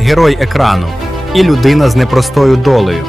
герой екрану і людина з непростою долею.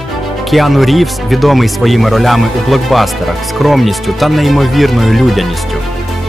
Кіану Рівз відомий своїми ролями у блокбастерах, скромністю та неймовірною людяністю.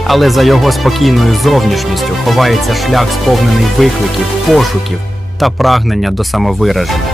Але за його спокійною зовнішністю ховається шлях сповнений викликів, пошуків та прагнення до самовираження.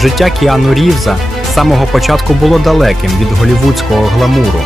Життя Кіану Рівза з самого початку було далеким від голівудського гламуру.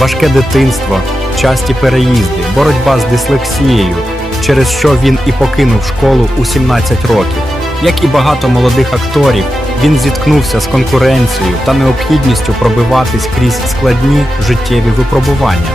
Важке дитинство, часті переїзди, боротьба з дислексією, через що він і покинув школу у 17 років. Як і багато молодих акторів, він зіткнувся з конкуренцією та необхідністю пробиватись крізь складні життєві випробування.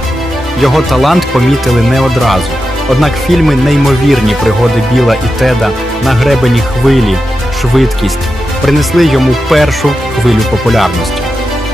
Його талант помітили не одразу. Однак фільми Неймовірні пригоди Біла і Теда на гребені хвилі, швидкість принесли йому першу хвилю популярності.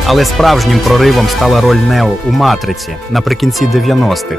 Але справжнім проривом стала роль Нео у Матриці наприкінці 90-х.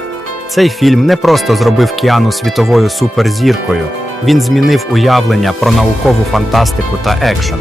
Цей фільм не просто зробив Кіану світовою суперзіркою, він змінив уявлення про наукову фантастику та екшен.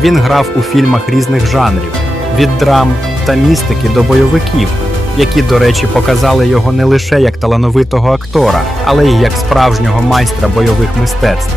Він грав у фільмах різних жанрів від драм та містики до бойовиків, які, до речі, показали його не лише як талановитого актора, але й як справжнього майстра бойових мистецтв.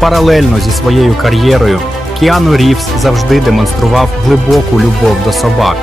Паралельно зі своєю кар'єрою Кіану Рівз завжди демонстрував глибоку любов до собак.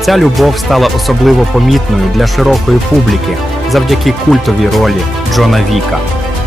Ця любов стала особливо помітною для широкої публіки завдяки культовій ролі Джона Віка,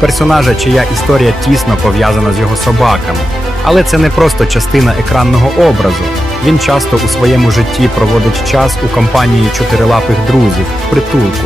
персонажа, чия історія тісно пов'язана з його собаками. Але це не просто частина екранного образу. Він часто у своєму житті проводить час у компанії чотирилапих друзів, притулку.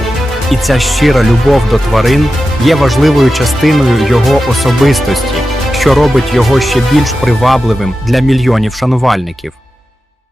І ця щира любов до тварин є важливою частиною його особистості, що робить його ще більш привабливим для мільйонів шанувальників.